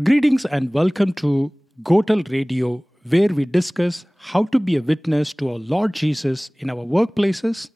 Greetings and welcome to Gotel Radio, where we discuss how to be a witness to our Lord Jesus in our workplaces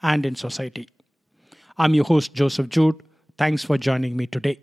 and in society. I'm your host, Joseph Jude. Thanks for joining me today.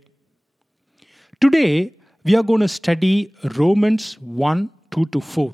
Today, we are going to study Romans 1 2 to 4.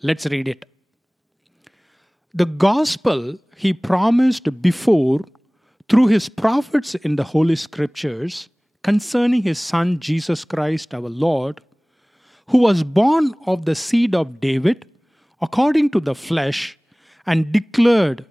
Let's read it. The gospel he promised before through his prophets in the Holy Scriptures concerning his Son Jesus Christ our Lord, who was born of the seed of David according to the flesh and declared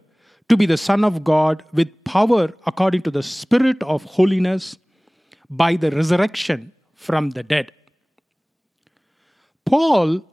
to be the Son of God with power according to the Spirit of holiness by the resurrection from the dead. Paul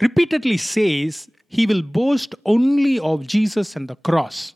repeatedly says he will boast only of Jesus and the cross.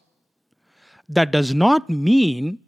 That does not mean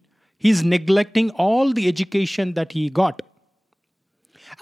he's neglecting all the education that he got.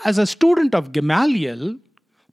As a student of Gamaliel,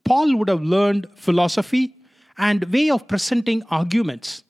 Paul would have learned philosophy and way of presenting arguments.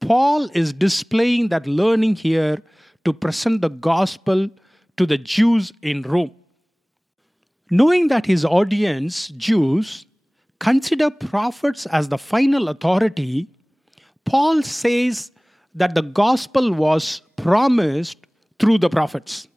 Paul is displaying that learning here to present the gospel to the Jews in Rome. Knowing that his audience, Jews, consider prophets as the final authority, Paul says that the gospel was promised through the prophets.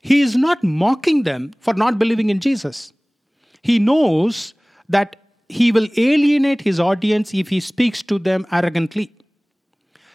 He is not mocking them for not believing in Jesus. He knows that he will alienate his audience if he speaks to them arrogantly.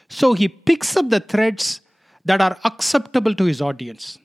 So he picks up the threads that are acceptable to his audience.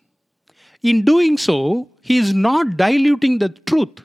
In doing so, he is not diluting the truth,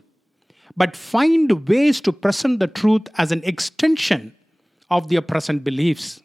but find ways to present the truth as an extension of their present beliefs.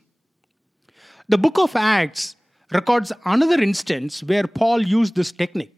The book of Acts records another instance where Paul used this technique.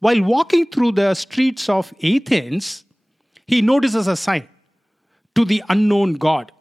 While walking through the streets of Athens, he notices a sign to the unknown God.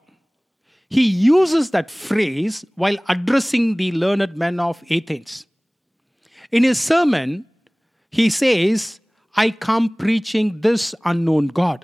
He uses that phrase while addressing the learned men of Athens. In his sermon, he says, I come preaching this unknown God.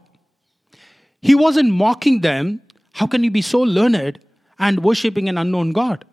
He wasn't mocking them. How can you be so learned and worshipping an unknown God.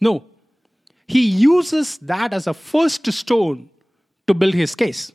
No. He uses that as a first stone to build his case.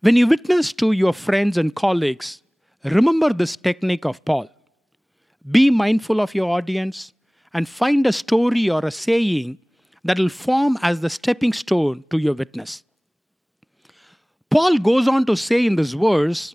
When you witness to your friends and colleagues, remember this technique of Paul. Be mindful of your audience and find a story or a saying that will form as the stepping stone to your witness. Paul goes on to say in this verse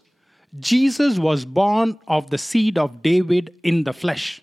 Jesus was born of the seed of David in the flesh.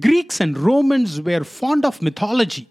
Greeks and Romans were fond of mythology.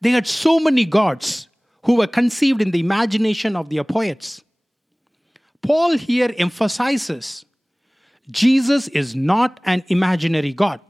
They had so many gods who were conceived in the imagination of their poets. Paul here emphasizes Jesus is not an imaginary God.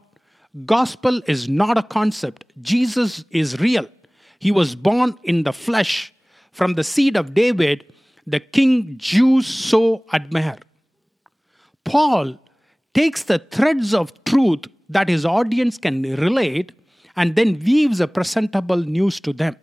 Gospel is not a concept. Jesus is real. He was born in the flesh from the seed of David, the king Jews so admire. Paul takes the threads of truth that his audience can relate and then weaves a presentable news to them.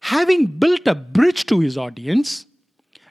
Having built a bridge to his audience,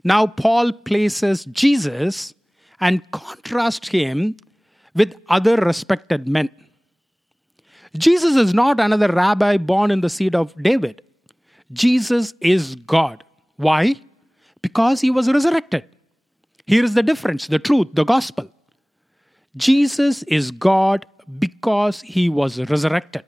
now Paul places Jesus and contrasts him with other respected men. Jesus is not another rabbi born in the seed of David. Jesus is God. Why? Because he was resurrected. Here is the difference the truth, the gospel. Jesus is God because he was resurrected.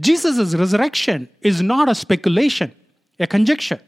Jesus' resurrection is not a speculation, a conjecture.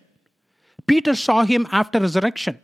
Peter saw him after resurrection.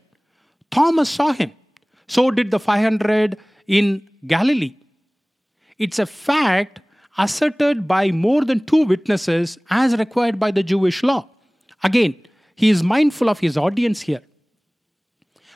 Thomas saw him. So did the 500 in Galilee. It's a fact asserted by more than two witnesses as required by the Jewish law. Again, he is mindful of his audience here.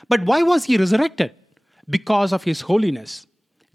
But why was he resurrected? because of his holiness.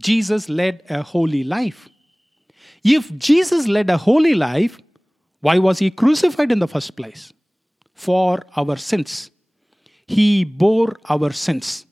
Jesus led a holy life. If Jesus led a holy life, why was he crucified in the first place? For our sins. He bore our sins.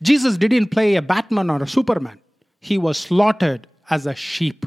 Jesus didn't play a Batman or a Superman, he was slaughtered as a sheep.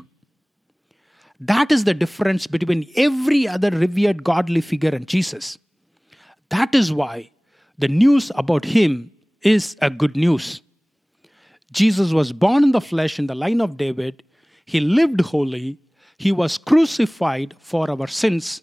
That is the difference between every other revered godly figure and Jesus. That is why the news about him is a good news. Jesus was born in the flesh in the line of David. He lived holy. He was crucified for our sins,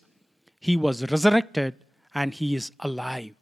He was resurrected, and He is alive.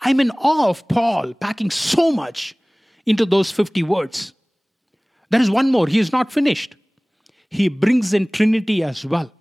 I'm in awe of Paul packing so much into those 50 words. There is one more, he is not finished. He brings in Trinity as well.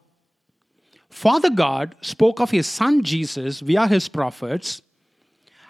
Father God spoke of his son Jesus via his prophets.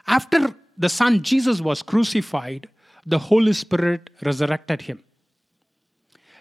After the son Jesus was crucified, the Holy Spirit resurrected him.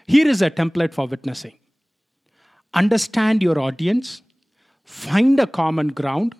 Here is a template for witnessing understand your audience, find a common ground,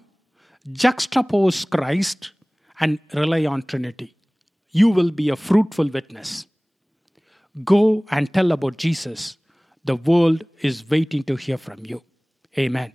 juxtapose Christ, and rely on Trinity. You will be a fruitful witness. Go and tell about Jesus. The world is waiting to hear from you. Amen.